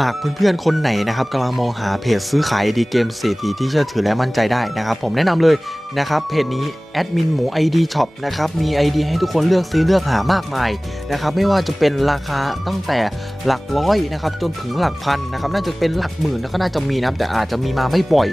หากเพื่อนๆคนไหนนะครับกำลังมองหาเพจซื้อขายดีเกมเศรษฐีที่เชื่อถือและมั่นใจได้นะครับ ผมแนะนำเลยนะครับเพจนี้แอดมินหมู ID Shop นะครับมี ID ให้ทุกคนเลือกซื้อเลือกหามากมายนะครับไม่ว่าจะเป็นราคาตั้งแต่หลักร้อยนะครับจนถึงหลักพันนะครับน่าจะเป็นหลักหมื่นแล้วก็น่าจะมีนะครับแต่อาจจะมีมาไม่บ่อย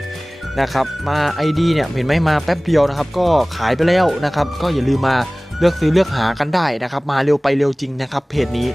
นะครับมา ID เนี่ยเห็นไหมมาแป๊บเดียวนะครับก็ขายไปแล้วนะครับก็อย่าลืมมาเลือกซื้อเลือกหากันได้นะครับมาเร็วไปเร็วจริงนะครับเพจนี้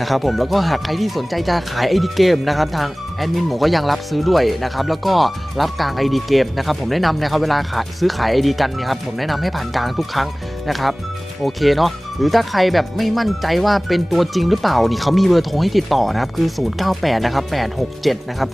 นะครับผมแล้วก็หากใครที่สนใจจะขาย ID เกมนะครับทางแอดมินหมูก็ยังรับซื้อด้วยนะครับแล้วก็รับกลาง ID เกมนะครับผมแนะนำนะครับเวลาขายซื้อขาย ID กันเนี่ยครับผมแนะนำให้ผ่านกลางทุกครั้งนะครับโอเคเนาะหรือถ้าใครแบบไม่มั่นใจว่าเป็นตัวจริงหรือเปล่านี่เขามีเบอร์โทรให้ติดต่อนะครับคือ 098นะครับ867นะครับ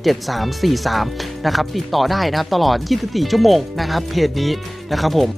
7343นะครับติดต่อได้นะครับตลอด 24 ชั่วโมงนะครับเพจนี้นะครับผม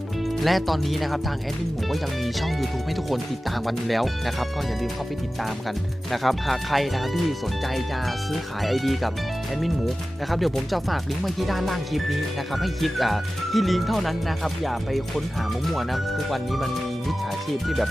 และตอนนี้นะครับทางแอดมินหมูก็ยังมีช่อง YouTube ให้ทุกคนติดตามกันแล้วนะครับก็อย่าลืมเข้าไปติดตามกันนะครับหากใครนะครับที่สนใจจะซื้อขาย ID กับแอดมินหมูนะครับเดี๋ยวผมจะฝากลิงก์ไว้ที่ด้านล่างคลิปนี้นะครับให้คลิกอ่าที่ลิงก์เท่านั้นนะครับอย่าไปค้นหามั่วๆนะทุกวันนี้มันมีมิจฉาชีพที่แบบ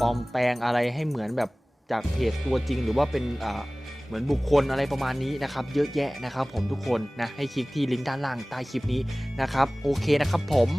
ปลอมแปลงอะไรให้เหมือนแบบจากเพจตัวจริงหรือว่าเป็นอ่าเหมือนบุคคลอะไรประมาณนี้นะครับ เยอะแยะนะครับผมทุกคนนะให้คลิกที่ลิงก์ด้านล่างใต้คลิปนี้นะครับโอเคนะครับผม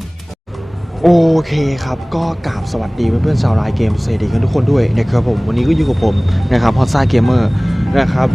เคครับ ก็กราบสวัสดีเพื่อนๆชาวไลน์เกมเซดีกันทุกคนด้วยนะครับผม วันนี้ก็อยู่กับผมนะครับฮอตซ่าเกมเมอร์นะครับ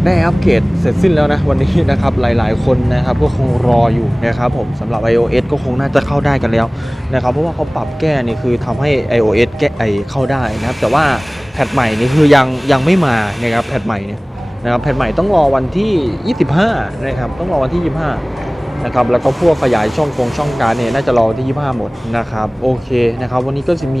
ได้อัปเกรดเสร็จสิ้นแล้วนะวันนี้นะครับหลายๆคนนะครับก็คงรออยู่นะครับผมสำหรับ iOS ก็คงน่าจะเข้าได้กันแล้วนะครับเพราะว่าเขาปรับแก้นี่คือทำให้ iOS แก้ไอเข้าได้นะครับแต่ว่าแพทใหม่นี่คือยังยังไม่มานะครับแพทใหม่เนี่ยนะครับแพทใหม่ต้องรอวันที่ 25นะครับต้องรอวันที่ 25 นะครับแล้วก็พวกขยายช่องคงช่องการเนี่ยน่าจะรอที่ 25 หมดนะครับโอเคนะครับวันนี้ก็จะมี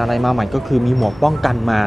อะไรมาใหม่ก็คือมีหมวกป้องกันมา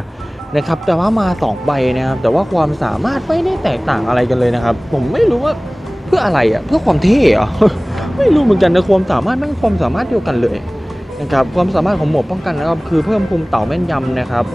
นะครับแต่ว่ามา 2 ใบนะครับแต่ว่าความสามารถไม่ได้แตกต่างอะไรกันเลยนะครับ ผมไม่รู้ว่าเพื่ออะไรอะเพื่อความเท่หรอไม่รู้เหมือนกันนะความสามารถแม่งความสามารถเดียวกันเลยนะครับความสามารถของหมวกป้องกันนะครับคือเพิ่มภูมิเต่าแม่นยำนะครับ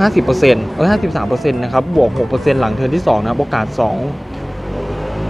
50%เออ53%นะครับบวก 6%หลังเทิร์นที่2นะครับโอกาส 2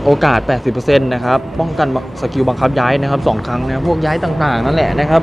โอกาส 80%นะครับ ป้องกันสกิลบังคับย้ายนะครับ 2 ครั้งนะครับพวกย้ายต่างๆ นั่นแหละนะครับ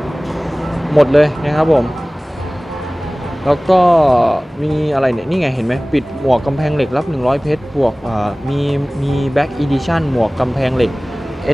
หมดเลยนะครับผม แล้วก็มีอะไรเนี่ย นี่ไงเห็นไหมปิดหมวกกำแพงเหล็กรับ 100 เพชรบวกมีมีแบ็กอีดิชั่นหมวกกำแพงเหล็ก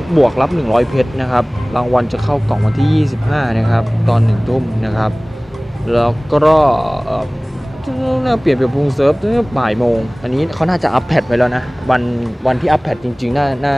S บวกรับ 100 เพชรนะครับ รางวัลจะเข้ากล่องวันที่ 25 นะครับ ตอน 1 ทุ่มนะครับ แล้วก็ น่าเปลี่ยนเป็นพุงเซิร์ฟบ่ายโมง อันนี้เขาน่าจะอัปแพดไว้แล้วนะ วันวันที่อัปแพดจริงๆ น่าน่า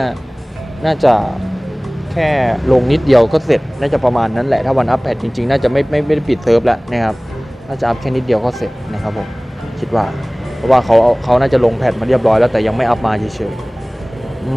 น่าจะแค่ลงนิดเดียวก็เสร็จ น่าจะประมาณนั้นแหละ ถ้าวันอัปแพดจริงๆ น่าจะไม่ไม่ไม่ได้ปิดเซิร์ฟแล้วนะครับ น่าจะอัพแค่นิดเดียวก็เสร็จนะครับผม คิดว่า เพราะว่าเขาเอาเขาน่าจะลงแพดมาเรียบร้อยแล้วแต่ยังไม่อัพมาเฉยๆ อื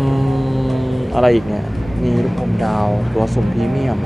ม อะไรอีกเนี่ย มีลูกอมดาว ตัวสุ่มพรีเมียม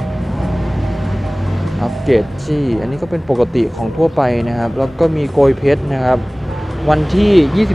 อัปเกรดที่อันนี้ก็เป็นปกติของทั่วไปนะครับ แล้วก็มีโกยเพชรนะครับ วันที่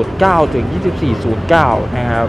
22 09 ถึง 24 09 นะครับ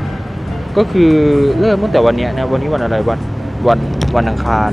ก็คือเริ่มตั้งแต่วันนี้นะ วันนี้วันอะไรวันวันวันอังคาร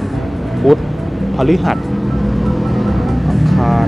พุธพฤหัสอังคาร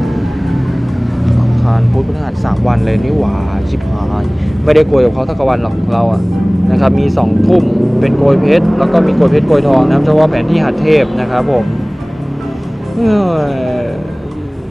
อังคารพุธพฤหัสสามวันเลยนี่หว่าชิบหายไม่ได้โกยกับเขาทักวันหรอกของเราอะนะครับ มีสองทุ่มเป็นโกยเพชรแล้วก็มีโกยเพชรโกยทองนะครับเฉพาะแผนที่หัดเทพนะครับผม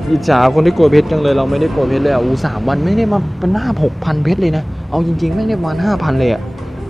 อิจฉาคนที่โกยเพชรจังเลยเราไม่ได้โกยเพชรเลยอะอูสามวันไม่ได้มาเป็นหน้าหกพันเพชรเลยนะ เอาจริง ๆ ไม่ได้มาห้าพันเลยอะ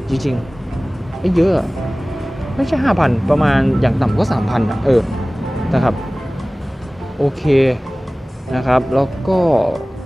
จริงๆไม่เยอะ ไม่ใช่ห้าพันประมาณอย่างต่ำก็สามพันอะ เออ นะครับ โอเคนะครับ แล้วก็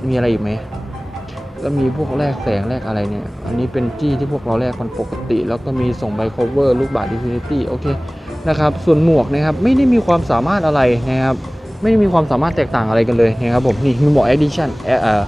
มีอะไรอีกไหมแล้วมีพวกแลกแสงแลกอะไรเนี่ย อันนี้เป็นจี้ที่พวกเราแลกมันปกติ แล้วก็มีส่งใบ cover ลูกบาศก์ Infinity โอเค นะครับ ส่วนหมวกนะครับไม่ได้มีความสามารถอะไรนะครับ ไม่ได้มีความสามารถแตกต่างอะไรกันเลยนะครับผมนี่คือหมวก Edition เอ่อเอ่อ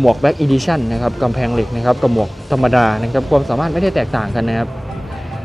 หมวก Back Edition นะครับกำแพงเหล็กนะครับกับหมวกธรรมดานะครับความสามารถไม่ได้แตกต่างกันนะครับ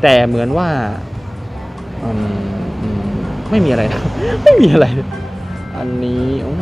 แต่เหมือนว่าอไม่มีอะไรนะไม่มีอะไร อันนี้โอ้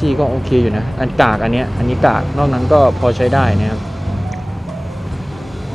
จีก็โอเคอยู่นะ อันกากอันเนี้ยอันนี้กากนอกนั้นก็พอใช้ได้นะครับ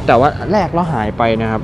แต่ว่าแรกแล้วหายไปนะครับ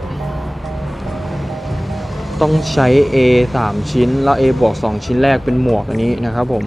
ต้องใช้ A 3 ชิ้น แล้ว A บวก2ชิ้นแรกเป็นหมวกอันนี้นะครับผม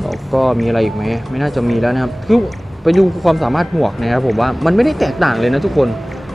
แล้วก็มีอะไรอีกไหมไม่น่าจะมีแล้วนะครับคือไปดูความสามารถหมวกนะครับผมว่ามันไม่ได้แตกต่างเลยนะทุกคน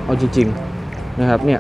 เอาจริงๆนะครับเนี่ย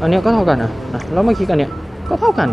อันนี้ก็เท่ากันนะนะแล้วมาคิดกันเนี้ยก็เท่ากัน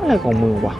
อะไรของมือวะ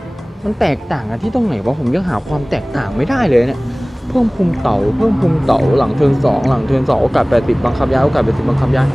มันแตกต่างกันที่ตรงไหนวะผมยังหาความแตกต่างไม่ได้เลยเนี่ยเพิ่มภูมิเต๋าเพิ่มภูมิเต๋าหลังเทิร์นสองหลังเทิร์นสองโอกาสแปดสิบบังคับย้ายโอกาสแปดสิบบังคับย้าย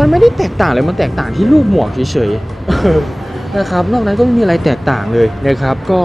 มันไม่ได้แตกต่างเลยมันแตกต่างที่ลูกหมวกเฉยๆนะครับ นอกนั้นก็ไม่มีอะไรแตกต่างเลยนะครับ ก็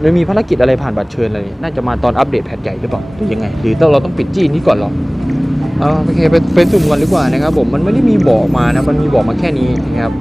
เลยมีภารกิจอะไรผ่านบัตรเชิญอะไรน่าจะมาตอนอัปเดตแพทใหญ่หรือเปล่าหรือยังไง หรือเราต้องปิดจี้นี้ก่อนหรอเอาโอเคไปไปสุ่มกันดีกว่านะครับผมมันไม่ได้มีบอกมานะมันมีบอกมาแค่นี้นะครับ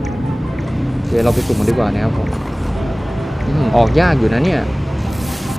เดี๋ยวเราไปสุ่มกันดีกว่านะครับผมอืมออกยากอยู่นะเนี่ย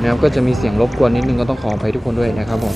นะครับก็จะมีเสียงรบกวนนิดนึงก็ต้องขออภัยทุกคนด้วยนะครับผม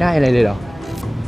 ได้อะไรเลยเหรอ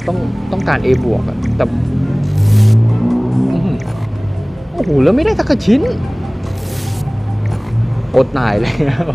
ต้องต้องการ A บวกอะแต่โอ้โห แล้วไม่ได้สักชิ้นอดตายแล้ว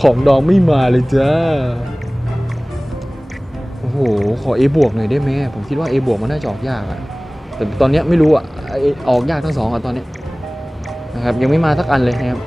ของดองไม่มาเลยจ้า โอ้โห ขอ A บวกหน่อยได้ไหมผมคิดว่า A บวกมันน่าจะออกยากอะแต่ตอนนี้ไม่รู้อะออกยากทั้งสองอะตอนนี้นะครับยังไม่มาสักอันเลยนะครับ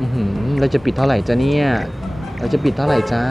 อือหือเราจะปิดเท่าไหร่จ้าเนี่ย เราจะปิดเท่าไหร่จ้า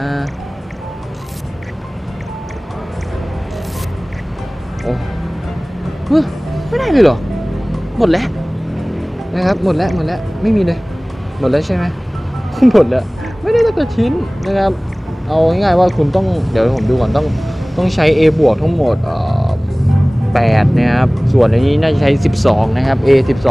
ไม่ได้เลยเหรอ หมดแล้วนะครับ หมดแล้วหมดแล้วไม่มีเลย หมดแล้วใช่ไหมหมดแล้ว ไม่ได้สักชิ้นนะครับ เอาง่ายๆว่าคุณต้องเดี๋ยวผมดูก่อนต้องต้องใช้ A บวกทั้งหมดเอ่อ8นะครับส่วนอันนี้น่าจะใช้ 12 นะครับ A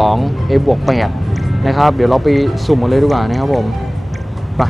12 A บวก8นะครับ เดี๋ยวเราไปสุ่มกันเลยดีกว่านะครับผมไป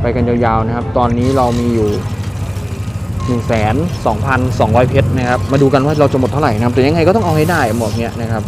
ไปกันยาวๆนะครับ ตอนนี้เรามีอยู่ 12,200 เพชรนะครับ มาดูกันว่าเราจะหมดเท่าไหร่นะครับ แต่ยังไงก็ต้องเอาให้ได้หมดเนี้ยนะครับ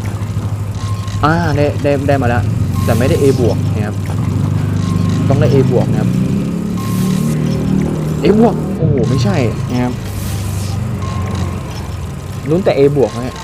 อ่าได้ได้ได้มาแล้ว แต่ไม่ได้ A บวกนะครับ ต้องได้ A บวกนะครับ A บวก โอ้โห ไม่ใช่นะครับลุ้นแต่ A บวกนะฮะ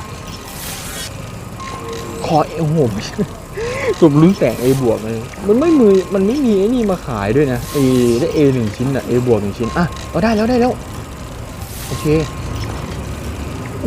ขอ A โอ้โหม่ใช่สุ่มลุ้นแต่ A บวกเลย มันไม่มือ มันไม่มีไอ้นี่มาขายด้วยนะ A ได้ A หนึ่งชิ้นอะ A บวกหนึ่งชิ้น อะเอาได้แล้วได้แล้ว โอเค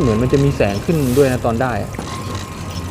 เหมือนมันจะมีแสงขึ้นด้วยนะตอนได้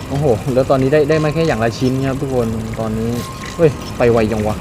โอ้โห แล้วตอนนี้ได้ได้มาแค่อย่างละชิ้นครับทุกคน ตอนนี้ เฮ้ย ไปไวจังวะ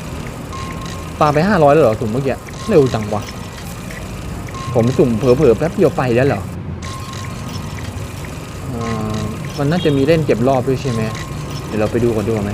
ปาไปห้าร้อยเลยเหรอสุ่มเมื่อกี้ เร็วจังวะ ผมสุ่มเผลอๆแป๊บเดียวไปแล้วเหรอมันน่าจะมีเล่นเก็บรอบด้วยใช่ไหม เดี๋ยวเราไปดูก่อนดีกว่าไหม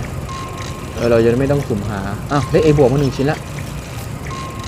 เออเราจะไม่ต้องสุ่มหา อ้าวได้เอบวกมาหนึ่งชิ้นละ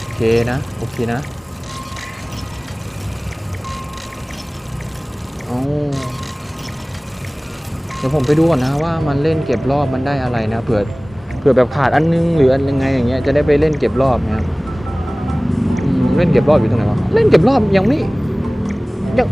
โอเคนะ โอเคนะ เดี๋ยวผมไปดูก่อนนะว่ามันเล่นเก็บรอบมันได้อะไรนะเผื่อเผื่อแบบขาดอันนึงหรืออันยังไงอย่างเงี้ยจะได้ไปเล่นเก็บรอบนะครับเล่นเก็บรอบอยู่ตรงไหนวะเล่นเก็บรอบยังไม่ยัง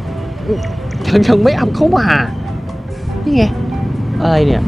ยังยังไม่อัพเข้ามานี่ไงอะไรเนี่ย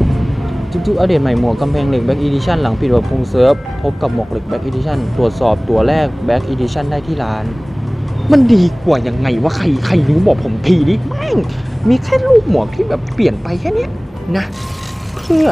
ทุกๆอัปเดตใหม่หมวกกำแพงเหล็กแบ็กอีดิชั่นหลังปิดแบบพุงเซิร์ฟพบกับหมวกเหล็กแบ็กอีดิชั่นตรวจสอบตัวแรกแบ็กอีดิชั่นได้ที่ร้าน มันดีกว่ายังไงว่าใครใครรู้บอกผมทีดิแม่งมีแค่ลูกหมวกที่แบบเปลี่ยนไปแค่นี้นะ เพื่อ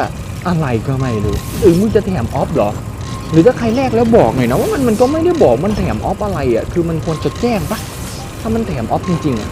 อะไรก็ไม่รู้หรือมึงจะแถมออฟเหรอ หรือถ้าใครแรกแล้วบอกหน่อยนะว่ามันมันก็ไม่ได้บอกมันแถมออฟอะไรอะคือมันควรจะแจ้งปะถ้ามันแถมออฟจริงๆอะ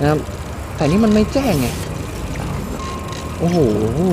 นะครับแต่นี่มันไม่แจ้งไงโอ้โห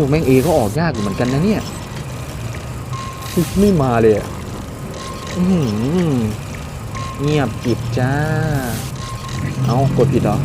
แม่งเอก็ออกยากอยู่เหมือนกันนะเนี่ยไม่มาเลยอะอื้อ เงียบกิบจ้า เอากดผิดเหรอ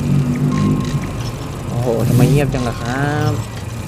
โอ้โหทำไมเงียบจังล่ะครับ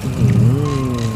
อื้อหือ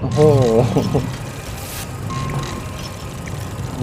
โอ้โห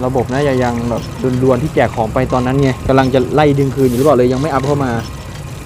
ระบบน่าจะยังแบบดวนๆที่แจกของไปตอนนั้นไงกำลังจะไล่ดึงคืนอยู่หรือเปล่าเลยยังไม่อัพเข้ามา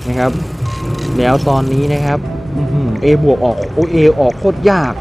นะครับ แล้วตอนนี้นะครับเอบวกออกโอเอออกโคตรยาก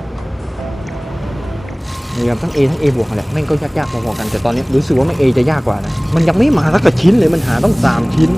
นี่ครับทั้ง A ทั้ง A บวกแหละแม่งก็ยากๆพอๆกันแต่ตอนนี้รู้สึกว่าแม่ง A จะยากกว่านะมันยังไม่มาสักกระชิ้นเลยมันหาต้องสามชิ้น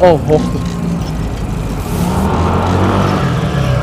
โอ้โห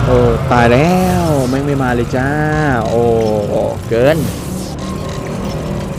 โอ้ตายแล้วแม่งไม่มาเลยจ้า โอ้เกิน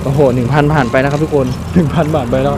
โอ้โหหนึ่งพันผ่านไปนะครับทุกคนหนึ่งพันผ่านไปแล้ว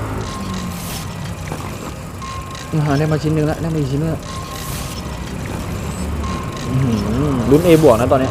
อ่าได้มาชิ้นหนึ่งแล้วได้มาอีกชิ้นนึงแล้วลุ้น A บวกนะตอนนี้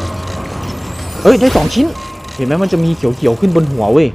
เอ้ยได้สองชิ้น เห็นไหมมันจะมีเขียวๆขึ้นบนหัวเว้ย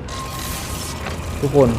ทุกคน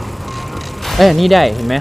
เอ้ยอันนี่ได้เห็นไหม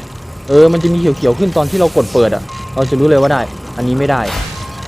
เออมันจะมีเขียวๆขึ้นตอนที่เรากดเปิดอะ เราจะรู้เลยว่าได้ อันนี้ไม่ได้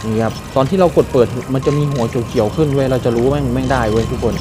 นี่ครับตอนที่เรากดเปิดมันจะมีหัวเขียวๆขึ้นเว้ยเราจะรู้แม่งแม่งได้เว้ยทุกคน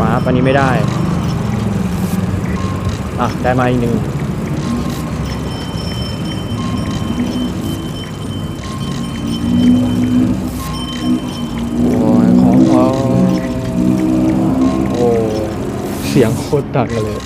มาอันนี้ไม่ได้อะได้มาอีกหนึ่ง เสียงโคตรดังเลย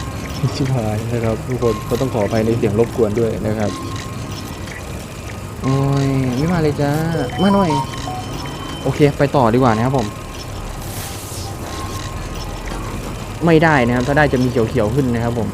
ชิบหายนะครับทุกคนก็ต้องขออภัยในเสียงรบกวนด้วยนะครับ โอ้ยไม่มาเลยจ้ามาหน่อย โอเคไปต่อดีกว่านะครับผม ไม่ได้นะครับ ถ้าได้จะมีเขียวๆขึ้นนะครับผม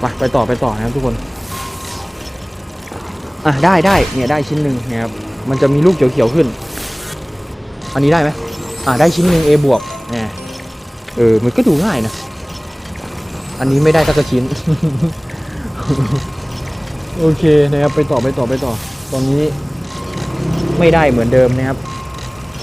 ไปไปต่อไปต่อนะครับทุกคน อะได้ได้เนี่ยได้ชิ้นหนึ่งนะครับมันจะมีลูกเขียวๆขึ้น อันนี้ได้ไหมอะได้ชิ้นหนึ่ง A บวกเนี่ยเออมันก็ดูง่ายนะ อันนี้ไม่ได้สักชิ้น โอเคนะครับไปต่อไปต่อไปต่อ ตอนนี้ไม่ได้เหมือนเดิมนะครับ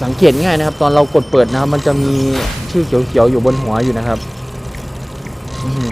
สังเกตง่ายนะครับ ตอนเรากดเปิดนะครับ มันจะมีชื่อเขียวๆอยู่บนหัวอยู่นะครับ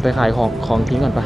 ไปขายของของทิ้งก่อนปะ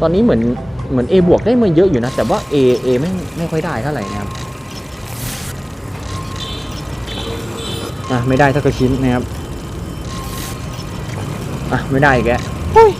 ตอนนี้เหมือน เหมือน A บวกได้มาเยอะอยู่นะ แต่ว่า A A ไม่ไม่ค่อยได้เท่าไหร่นะครับอะไม่ได้สักชิ้นนะครับอะไม่ได้อีกแล้วเฮ้ย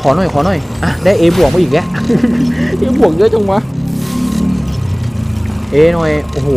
ขอหน่อยขอหน่อยอะได้ A บวกมาอีกแล้ว A บวกเยอะจังวะ A หน่อยโอ้โห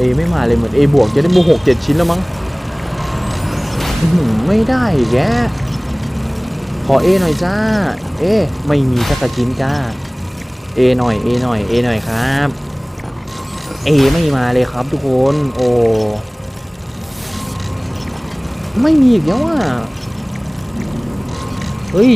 A ไม่มาเลยเหมือน A บวกจะได้มาหกเจ็ดชิ้นแล้วมั้งอื้อหือไม่ได้อีกแล้ว ขอ A หน่อยจ้า เอ ไม่มีสักชิ้นจ้า A หน่อย A หน่อย A หน่อยครับ A ไม่มาเลยครับทุกคน โอ้ ไม่มีอีกแล้วอะ เฮ้ย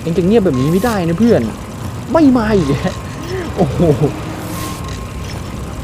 เองจะเงียบแบบนี้ไม่ได้นะเพื่อน ไม่มาอีกแล้วโอ้โห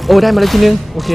โอ้ได้มาแล้วชิ้นนึง โอเค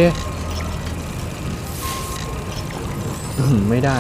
ไม่ได้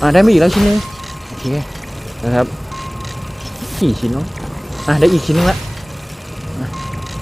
อ่าได้มาอีกแล้วชิ้นนึงโอเคนะครับกี่ชิ้นเนาะอะได้อีกชิ้นนึงละ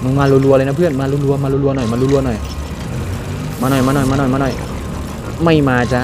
มึงมารัวๆเลยนะเพื่อนมารัวๆมารัวๆหน่อยมารัวๆหน่อยมาหน่อยมาหน่อยมาหน่อยมาหน่อยไม่มาจ้า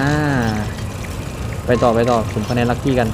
ไปต่อไปต่อผมคะแนนลัคกี้กัน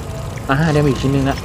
อ่าได้มาอีกชิ้นหนึงละ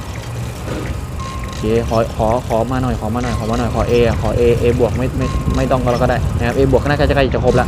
โอเคขอขอขอมาหน่อยขอมาหน่อยขอมาหน่อยขอ A อะขอ A A บวกไม่ไม่ไม่ต้องก็แล้วก็ได้นะครับ A บวกก็น่าจะใกล้จะครบละ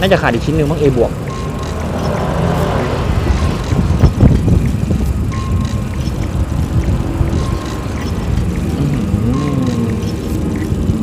น่าจะขาดอีกชิ้นหนึ่งมั้ง A บวก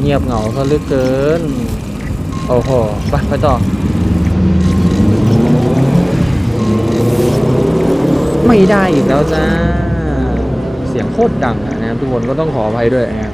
งียบเหงาซะเหลือเกิน โอ้โห ไปไปต่อ ไม่ได้อีกแล้วจ้า เสียงโคตรดังนะครับทุกคนก็ต้องขออภัยด้วยนะครับ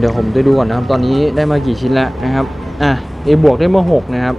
เดี๋ยวผมจะดูก่อนนะครับ ตอนนี้ได้มากี่ชิ้นแล้วนะครับ อะ A บวกได้มาหกนะครับ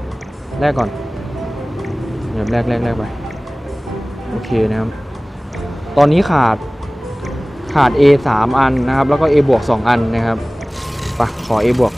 แรกก่อนเดี๋ยวแรกแรกแรกไปโอเคนะครับ ตอนนี้ขาดขาด A สามอันนะครับ แล้วก็ A บวกสองอันนะครับ ปะขอ A บวก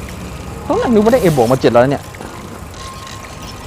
ต้องนึกว่าได้ A บวกมาเจ็ดแล้วเนี่ย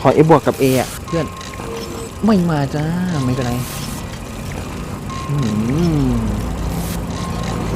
ขอ A บวกกับ A อะเพื่อน ไม่มาจ้า ไม่เป็นไร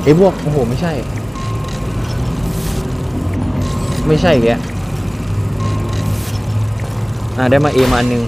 เอ A บวก โอ้โห ไม่ใช่ ไม่ใช่แกอ่าได้มา A มาอันหนึ่ง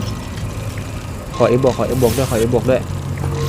ขอ A บวก ขอ A บวกด้วย ขอ A บวกด้วย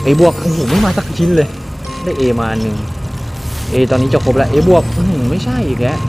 A บวก โอ้โห ไม่มาสักชิ้นเลย ได้ A มาอันหนึ่ง A ตอนนี้จะครบแล้ว A บวกหือไม่ใช่อีกแล้ว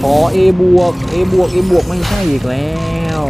ขอ A บวก A บวก A บวกไม่ใช่อีกแล้ว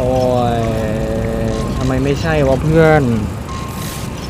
ทำไมไม่ใช่วะเพื่อน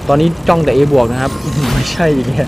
ตอนนี้จ้องแต่ A บวกนะครับหือไม่ใช่อีกแล้ว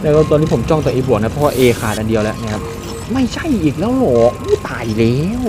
แล้วตอนนี้ผมจ้องแต่ A บวกนะเพราะว่า A ขาดอันเดียวแล้วนะครับ ไม่ใช่อีกแล้วหรอตายแล้ว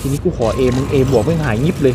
ทีนี้กูขอ A มึง A บวกไม่หายยิบเลย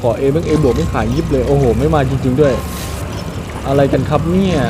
ขอ A มึง A บวกไม่หายยิบเลยโอ้โหไม่มาจริง ๆด้วย อะไรกันครับเนี่ย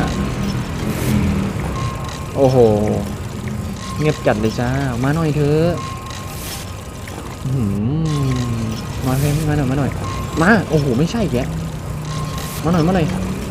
โอ้โห เงียบจัดเลยจ้า มาหน่อยเถอะอื้อหือมให้มาหน่อยมาหน่อย มา โอ้โห ไม่ใช่แกมาหน่อยมาหน่อย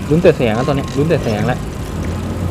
ลุ้นแต่แสงแล้วตอนนี้ลุ้นแต่แสงแล้ว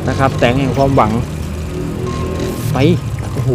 นะครับ แสงแห่งความหวัง ไป โอ้โห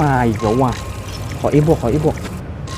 มาอีกแล้วว่ะ ขอเอบวกขอเอบวก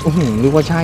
อื้อนึกว่าใช่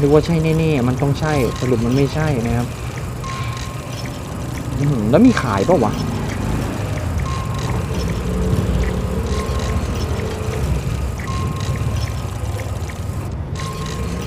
นึกว่าใช่แน่ๆ มันต้องใช่ สรุปมันไม่ใช่นะครับ แล้วมีขายปะวะ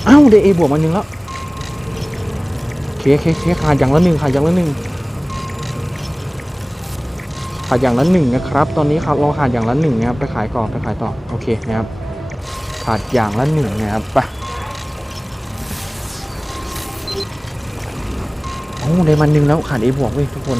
เอ้าได้เอบวกมาหนึ่งแล้วเคเคเคขาดอย่างละหนึ่งขาดอย่างละหนึ่งขาดอย่างละหนึ่งนะครับ ตอนนี้ครับเราขาดอย่างละหนึ่งนะครับ ไปขายก่อนไปขายต่อ โอเคนะครับ ขาดอย่างละหนึ่งนะครับ ไป อ้ได้มันหนึงแล้วขาดเอบวกเว้ยทุกคน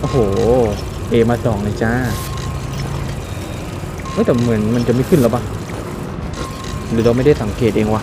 โอ้โห เอมาสองเลยจ้าเฮ้ยแต่เหมือนมันจะไม่ขึ้นแล้วปะหรือเราไม่ได้สังเกตเองวะ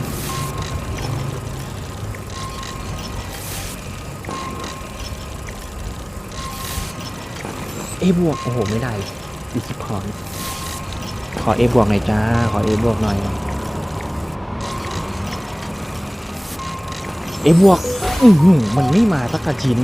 เอบวก โอ้โห ไม่ได้อีกสิบขอนขอเอบวกหน่อยจ้า ขอเอบวกหน่อย เอบวก อือมันไม่มาสักกระชิ้น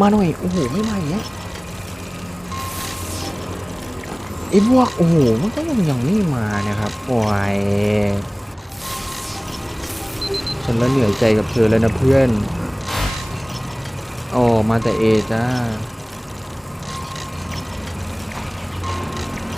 มาหน่อย โอ้โห ไม่มาอย่างเงี้ยเอบวกโอ้โห มันก็ยังยังไม่มานะครับโอ้ยฉันแล้วเหนื่อยใจกับเธอแล้วนะเพื่อนโอ้มาแต่เอจ้า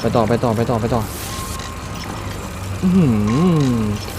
ไปต่อไปต่อไปต่อไปต่อ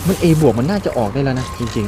มันเอบวกมันน่าจะออกได้แล้วนะ จริง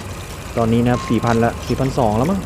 ๆ ตอนนี้นะสี่พันละสี่พันสองแล้วมั้ง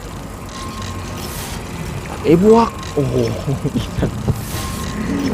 เอบวก โอ้โห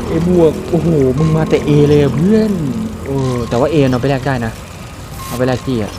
เอบวก โอ้โห มึงมาแต่เอเลยเพื่อนเออแต่ว่าเอเอาไปแลกได้นะ เอาไปแลกจี้อะ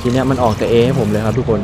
ทีเนี้ยมันออกแต่เอให้ผมเลยครับทุกคน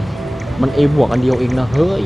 มันเอบวกอันเดียวเองนะเฮ้ย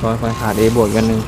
ก็ไปขาดเอบวกกันหนึ่ง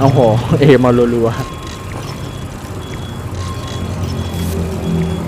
เอาโห เอมารัวๆ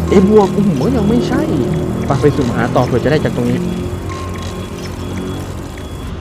เอบวกโอ้โหยังไม่ใช่ไปไปสุ่มหาต่อเผื่อจะได้จากตรงนี้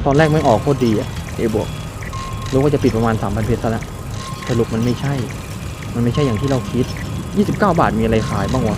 ตอนแรกไม่ออกโคตรดีอะเอบวกรู้ว่าจะปิดประมาณ 3,000 เพชรซะแล้วสรุปมันไม่ใช่ มันไม่ใช่อย่างที่เราคิด 29 บาทมีอะไรขายบ้างวะ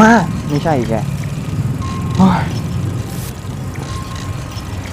มาไม่ใช่อีกแก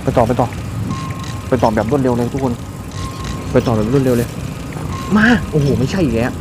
ไปต่อไปต่อ ไปต่อแบบรวดเร็วเลยทุกคน ไปต่อแบบรวดเร็วเลย มาโอ้โหไม่ใช่อีกแล้ว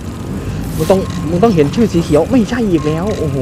มึงต้องมึงต้องเห็นชื่อสีเขียวไม่ใช่อีกแล้ว โอ้โห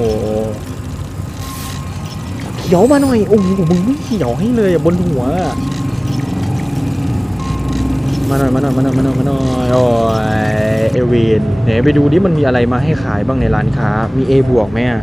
เขียวมาหน่อยโอ้โหมึงไม่เขียวให้เลยบนหัว มาหน่อยมาหน่อยมาหน่อยมาหน่อยมาหน่อยโอ้ยเอเวนไหนไปดูดิมันมีอะไรมาให้ขายบ้างในร้านค้า มี A บวกไหมอะ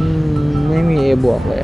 อืมไม่มี A บวกเลย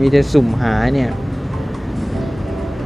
มีแต่สุ่มหาเนี่ย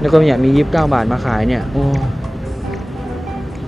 แล้วก็เนี่ยมียี่สิบเก้าบาทมาขายเนี่ย โอ้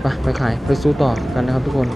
ไปไปขายไปสู้ต่อกันนะครับทุกคน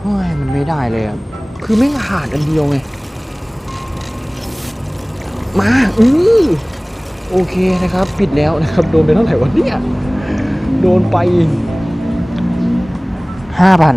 โอ้ยมันไม่ได้เลยอะคือไม่ขาดอันเดียวไง มา อือ โอเคนะครับ ปิดแล้วนะครับ โดนไปเท่าไหร่วะเนี่ยโดนไปห้าพัน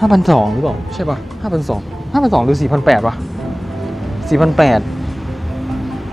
ห้าพันสองหรือเปล่า ใช่ปะห้าพันสองห้าพันสองหรือสี่พันแปดวะสี่พันแปด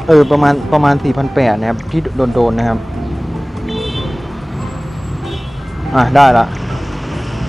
เออ ประมาณประมาณ4,800นะครับ ที่โดนโดนๆนะครับ อะ ได้ละ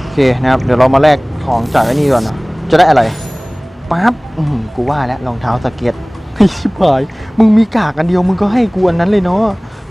โอเคนะครับ เดี๋ยวเรามาแลกของจากไอ้นี่ก่อนนะจะได้อะไรปั๊บอืมกูว่าแล้วรองเท้าสเก็ตไอ้ ชิบหาย มึงมีกากอันเดียวมึงก็ให้กูอันนั้นเลยเนาะ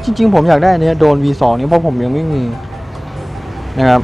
จริง ๆ ผมอยากได้อันเนี้ยโดน V2 เนี่ยเพราะผมยังไม่มีนะครับ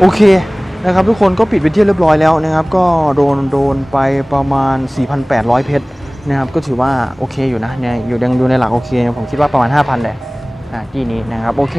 โอเคนะครับทุกคนก็ปิดไปที่เรียบร้อยแล้วนะครับ ก็โดนโดนไปประมาณ 4,800 เพชรนะครับ ก็ถือว่าโอเคอยู่นะเนี่ยอยู่ยังดูในหลักโอเค ผมคิดว่าประมาณ 5,000แหละอ่าที่นี้นะครับ โอเค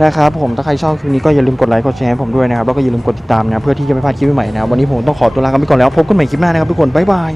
นะครับผมถ้าใครชอบคลิปนี้ก็อย่าลืมกดไลค์กดแชร์ให้ผมด้วยนะครับแล้วก็อย่าลืมกดติดตามนะเพื่อที่จะไม่พลาดคลิปใหม่ๆนะวันนี้ผมต้องขอตัวลากันไปก่อนแล้วพบกันใหม่คลิปหน้านะครับทุกคนบ๊ายบาย